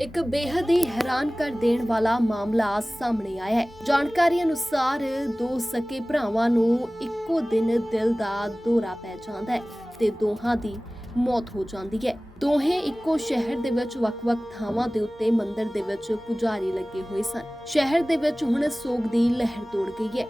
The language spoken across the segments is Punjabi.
ਇੱਕ ਬੇਹੱਦ ਹੀ ਹੈਰਾਨ ਕਰ ਦੇਣ ਵਾਲਾ ਮਾਮਲਾ ਸਾਹਮਣੇ ਆਇਆ ਹੈ। ਜਾਣਕਾਰੀ ਅਨੁਸਾਰ ਦੋ ਸਕੇ ਭਰਾਵਾਂ ਨੂੰ ਇੱਕੋ ਦਿਨ ਦਿਲ ਦਾ ਦੌਰਾ ਪੈ ਜਾਂਦਾ ਹੈ ਤੇ ਦੋਹਾਂ ਦੀ ਮੌਤ ਹੋ ਜਾਂਦੀ ਹੈ। ਦੋਹੇ ਇੱਕੋ ਸ਼ਹਿਰ ਦੇ ਵਿੱਚ ਵੱਖ-ਵੱਖ ਥਾਵਾਂ ਦੇ ਉੱਤੇ ਮੰਦਿਰ ਦੇ ਵਿੱਚ ਪੁਜਾਰੀ ਲੱਗੇ ਹੋਏ ਸਨ। ਸ਼ਹਿਰ ਦੇ ਵਿੱਚ ਹੁਣ ਸੋਗ ਦੀ ਲਹਿਰ ਤੋੜ ਗਈ ਹੈ।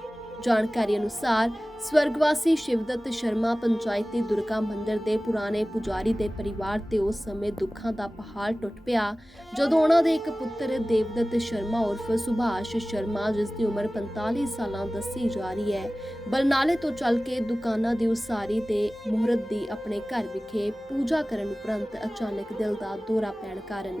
ਜਾਣਕਾਰੀ ਅਨੁਸਾਰ ਸਵਰਗਵਾਸੀ ਸ਼ਿਵਦੱਤ ਸ਼ਰਮਾ ਪੰਚਾਇਤੀ ਦੁਰਗਾ ਮੰਦਿਰ ਦੇ ਪੁਰਾਣੇ ਪੁਜਾਰੀ ਦੇ ਪਰਿਵਾਰ ਤੇ ਉਸ ਸਮੇਂ ਦੁੱਖਾਂ ਦਾ ਪਹਾੜ ਟੁੱਟ ਪਿਆ, ਜਦੋਂ ਉਹਨਾਂ ਦੇ ਇੱਕ ਪੁੱਤਰ ਦੇਵਦੱਤ ਸ਼ਰਮਾ ਉਰਫ ਸੁਭਾਸ਼ ਸ਼ਰਮਾ, ਜਿਸ ਦੀ ਉਮਰ 45 ਸਾਲਾਂ ਦੱਸੀ ਜਾ ਰਹੀ ਹੈ, ਬਰਨਾਲੇ ਤੋਂ ਚੱਲ ਕੇ ਦੁਕਾਨਾਂ ਦੀ ਉਸਾਰੀ ਤੇ ਮੁਹਰਤ ਦੀ ਆਪਣੇ ਘਰ ਵਿਖੇ ਪੂਜਾ ਕਰਨ ਉਪਰੰਤ ਅਚਾਨਕ ਦਿਲ ਦਾ ਦੌਰਾ ਪੈਣ ਕਾਰਨ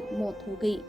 ਮੌਤ ਹੋ ਗਈ।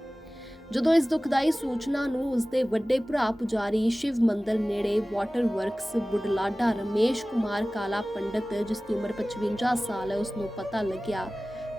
ਜਦੋਂ ਇਸ ਦੁਖਦਾਈ ਸੂਚਨਾ ਨੂੰ ਉਸਦੇ ਵੱਡੇ ਭਰਾ ਪੁਜਾਰੀ ਸ਼ਿਵ ਮੰਦਰ ਨੇੜੇ ਵਾਟਰ ਵਰਕਸ ਬੁਢਲਾਡਾ ਰਮੇਸ਼ ਕੁਮਾਰ ਕਾਲਾ ਪੰਡਤ, ਜਿਸ ਦੀ ਉਮਰ 55 ਸਾਲ ਹੈ ਉਸ ਨੂੰ ਪਤਾ ਲੱਗਿਆ,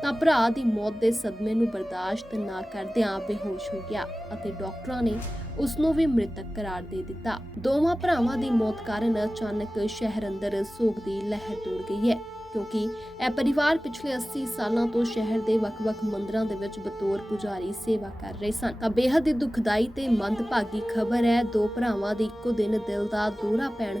ਤਾਂ ਭਰਾ ਦੀ ਮੌਤ ਦੇ ਸਦਮੇ ਨੂੰ ਬਰਦਾਸ਼ਤ ਨਾ ਕਰਦਿਆਂ ਬੇਹੋਸ਼ ਹੋ ਗਿਆ ਅਤੇ ਡਾਕਟਰਾਂ ਨੇ ਉਸ ਨੂੰ ਵੀ ਮ੍ਰਿਤਕ ਕਰਾਰ ਦੇ ਦਿੱਤਾ। ਦੋਵਾਂ ਭਰਾਵਾਂ ਦੀ ਮੌਤ ਕਾਰਨ ਅਚਾਨਕ ਸ਼ਹਿਰ ਅੰਦਰ ਸੋਗ ਦੀ ਲਹਿਰ ਦੌੜ ਗਈ ਹੈ। ਕਿਉਂਕਿ ਇਹ ਪਰਿਵਾਰ ਪਿਛਲੇ 80 ਸਾਲਾਂ ਤੋਂ ਸ਼ਹਿਰ ਦੇ ਵੱਖ-ਵੱਖ ਮੰਦਿਰਾਂ ਦੇ ਵਿੱਚ ਬਤੌਰ ਪੁਜਾਰੀ ਸੇਵਾ ਕਰ ਰਹੇ ਸਨ। ਤਾਂ ਬੇਹੱਦ ਹੀ ਦੁਖਦਾਈ ਤੇ ਮੰਦਭਾਗੀ ਖਬਰ ਹੈ, ਦੋ ਭਰਾਵਾਂ ਦੀ ਇੱਕੋ ਦਿਨ ਦਿਲ ਦਾ ਦੌਰਾ ਪੈਣ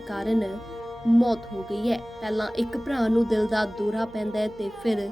ਕਾਰਨ ਮੌਤ ਹੋ ਗਈ ਹੈ। ਪਹਿਲਾਂ ਇੱਕ ਭਰਾ ਨੂੰ ਦਿਲ ਦਾ ਦੌਰਾ ਪੈਂਦਾ ਹੈ ਤੇ ਫਿਰ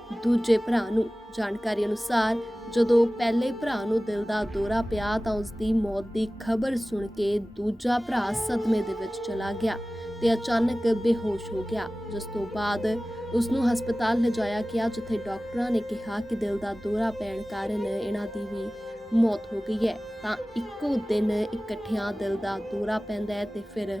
ਦੂਜੇ ਭਰਾ ਨੂੰ ਜਾਣਕਾਰੀ ਅਨੁਸਾਰ, ਜਦੋਂ ਪਹਿਲੇ ਭਰਾ ਨੂੰ ਦਿਲ ਦਾ ਦੌਰਾ ਪਿਆ ਤਾਂ ਉਸ ਦੀ ਮੌਤ ਦੀ ਖਬਰ ਸੁਣ ਕੇ ਦੂਜਾ ਭਰਾ ਸਦਮੇ ਦੇ ਵਿੱਚ ਚਲਾ ਗਿਆ ਤੇ ਅਚਾਨਕ ਬੇਹੋਸ਼ ਹੋ ਗਿਆ। ਜਿਸ ਤੋਂ ਬਾਅਦ ਉਸ ਨੂੰ ਹਸਪਤਾਲ ਲਿਜਾਇਆ ਗਿਆ, ਜਿੱਥੇ ਡਾਕਟਰਾਂ ਨੇ ਕਿਹਾ ਕਿ ਦਿਲ ਦਾ ਦੌਰਾ ਪੈਣ ਕਾਰਨ ਇਹਨਾਂ ਦੀ ਵੀ ਮੌਤ ਹੋ ਗਈ ਹੈ। ਤਾਂ ਇੱਕੋ ਦਿਨ ਇਕੱਠਿਆਂ ਦਿਲ ਦਾ ਦੌਰਾ ਪੈਂਦਾ ਹੈ ਤੇ ਫਿਰ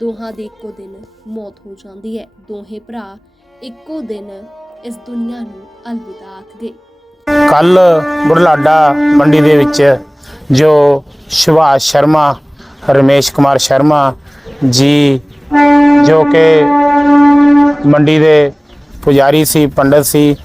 ਦੋਹਾਂ ਦੀ ਇੱਕੋ ਦਿਨ ਮੌਤ ਹੋ ਜਾਂਦੀ ਹੈ। ਦੋਹੇ ਭਰਾ ਇੱਕੋ ਦਿਨ ਇਸ ਦੁਨੀਆ ਨੂੰ ਅਲਵਿਦਾ ਆਖ ਗਏ ਕੱਲ ਬੁਢਲਾਡਾ ਮੰਡੀ ਦੇ ਵਿੱਚ ਜੋ ਸੁਭਾਸ਼ ਸ਼ਰਮਾ, ਰਮੇਸ਼ ਕੁਮਾਰ ਸ਼ਰਮਾ ਜੀ ਜੋ ਕਿ ਮੰਡੀ ਦੇ ਪੁਜਾਰੀ ਸੀ, ਪੰਡਤ ਸੀ,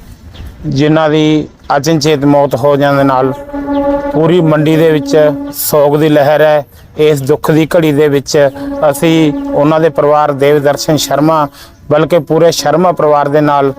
ਜਿਨ੍ਹਾਂ ਦੀ ਅਚਨਚੇਤ ਮੌਤ ਹੋ ਜਾਣ ਦੇ ਨਾਲ ਪੂਰੀ ਮੰਡੀ ਦੇ ਵਿੱਚ ਸੋਗ ਦੀ ਲਹਿਰ ਹੈ। ਇਸ ਦੁੱਖ ਦੀ ਘੜੀ ਦੇ ਵਿੱਚ ਅਸੀਂ ਉਹਨਾਂ ਦੇ ਪਰਿਵਾਰ ਦੇਵਦਰਸ਼ਨ ਸ਼ਰਮਾ, ਬਲਕਿ ਪੂਰੇ ਸ਼ਰਮਾ ਪਰਿਵਾਰ ਦੇ ਨਾਲ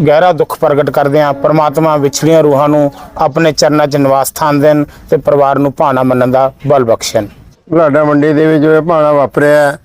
ਗਹਿਰਾ ਦੁੱਖ ਪ੍ਰਗਟ ਕਰਦੇ ਹਾਂ। ਪ੍ਰਮਾਤਮਾ ਵਿਛੜੀਆਂ ਰੂਹਾਂ ਨੂੰ ਆਪਣੇ ਚਰਨਾਂ 'ਚ ਨਿਵਾਸ ਸਥਾਨ ਦੇਣ ਤੇ ਪਰਿਵਾਰ ਨੂੰ ਭਾਣਾ ਮੰਨਣ ਦਾ ਬਲ ਬਖਸ਼ਣ। ਬੁਢਲਾਡਾ ਮੰਡੀ ਦੇ ਵਿੱਚ ਜੋ ਭਾਣਾ ਵਾਪਰਿਆ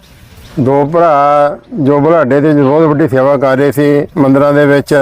ਦੋ ਭਰਾ ਜੋ ਬੁਢਲਾਡੇ ਦੇ ਬਹੁਤ ਵੱਡੀ ਸੇਵਾ ਕਰ ਰਹੇ ਸੀ ਮੰਦਰਾਂ ਦੇ ਵਿੱਚ।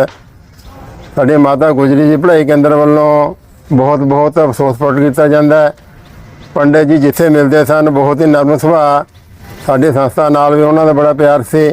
ਸਾਡੇ ਮਾਤਾ ਗੁਜਰੀ ਜੀ ਪੜ੍ਹਾਈ ਕੇਂਦਰ ਵੱਲੋਂ ਬਹੁਤ ਬਹੁਤ ਅਫਸੋਸ ਪ੍ਰਗਟ ਕੀਤਾ ਜਾਂਦਾ ਹੈ। ਪੰਡਿਤ ਜੀ ਜਿੱਥੇ ਮਿਲਦੇ ਸਨ, ਬਹੁਤ ਹੀ ਨਰਮ ਸੁਭਾਅ। ਸਾਡੀ ਸੰਸਥਾ ਨਾਲ ਵੀ ਉਹਨਾਂ ਦਾ ਬੜਾ ਪਿਆਰ ਸੀ।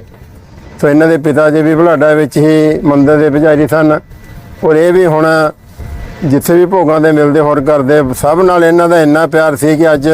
ਸੋ ਇਹਨਾਂ ਦੇ ਪਿਤਾ ਜੀ ਵੀ ਬੁਲਾਡਾ ਵਿੱਚ ਹੀ ਮੰਦਰ ਦੇ ਪੁਜਾਰੀ ਸਨ। ਔਰ ਇਹ ਵੀ ਹੁਣ ਜਿੱਥੇ ਵੀ ਭੋਗਾਂ ਦੇ ਮਿਲਦੇ ਹੋਰ ਕਰਦੇ, ਸਭ ਨਾਲ ਇਹਨਾਂ ਦਾ ਇੰਨਾ ਪਿਆਰ ਸੀ ਕਿ ਅੱਜ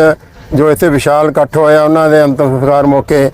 ਜੋ ਇੱਥੇ ਵਿਸ਼ਾਲ ਇਕੱਠ ਹੋਇਆ, ਉਹਨਾਂ ਦੇ ਅੰਤਮ ਸੰਸਕਾਰ ਮੌਕੇ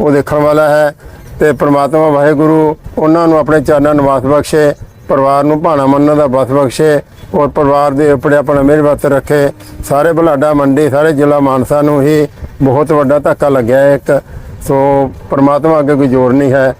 ਉਹ ਦੇਖਣ ਵਾਲਾ ਹੈ। ਤੇ ਪ੍ਰਮਾਤਮਾ ਵਾਹਿਗੁਰੂ ਉਹਨਾਂ ਨੂੰ ਆਪਣੇ ਚਰਨਾਂ ਨਿਵਾਸ ਬਖਸ਼ੇ, ਪਰਿਵਾਰ ਨੂੰ ਭਾਣਾ ਮੰਨਣ ਦਾ ਬਸ ਬਖਸ਼ੇ ਔਰ ਪਰਿਵਾਰ ਦੇ ਉੱਪਰ ਆਪਣਾ ਮਿਹਰ ਵਰਤ ਰੱਖੇ। ਸਾਰੇ ਬੁਲਾਡਾ ਮੰਡੀ, ਸਾਰੇ ਜ਼ਿਲ੍ਹਾ ਮਾਨਸਾ ਨੂੰ ਹੀ ਬਹੁਤ ਵੱਡਾ ਧੱਕਾ ਲੱਗਿਆ ਹੈ। ਇੱਕ ਸੋ ਪਰਮਾਤਮਾ ਅੱਗੇ ਕੋਈ ਜ਼ੋਰ ਨਹੀਂ ਹੈ।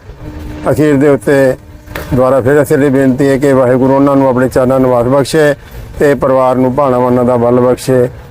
ਅਖੀਰ ਦੇ ਉੱਤੇ ਦੁਆਰਾ ਫਿਰ ਅਸੀਂ ਲਈ ਬੇਨਤੀ ਹੈ ਕਿ ਵਾਹਿਗੁਰੂ ਉਹਨਾਂ ਨੂੰ ਆਪਣੇ ਚਰਨਾਂ ਨੂੰ ਨਿਵਾਸ ਬਖਸ਼ੇ ਤੇ ਪਰਿਵਾਰ ਨੂੰ ਭਾਣਾ ਮੰਨਣ ਦਾ ਬਲ ਬਖਸ਼ੇ।